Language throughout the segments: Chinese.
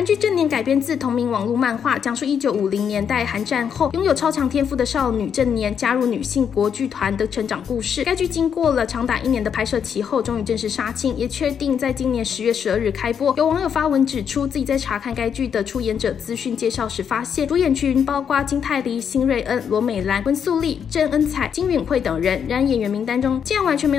韩剧《正年》改编自同名网络漫画，讲述一九五零年代韩战后拥有超强天赋的少女正年加入女性国剧团的成长故事。该剧经过了长达一年的拍摄期后，终于正式杀青，也确定在今年十月十二日开播。有网友发文指出，自己在查看该剧的出演者资讯介绍时，发现主演群包括金泰梨、辛瑞恩、罗美兰、温素丽、郑恩彩、金允惠等人，然演员名单中竟然完全没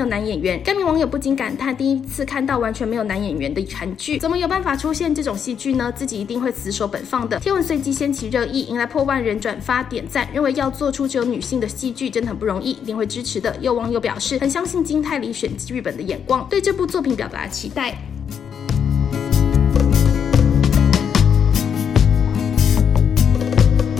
有男演员。该名网友不禁感叹：第一次看到完全没有男演员的韩剧，怎么有办法出现这种戏剧呢？自己一定会死守本放的。贴文随即掀起热议，迎来破万人转发点赞，认为要做出只有女性的戏剧真的很不容易，一定会支持的。有网友表示很相信金泰梨选剧本的眼光，对这部作品表达期待。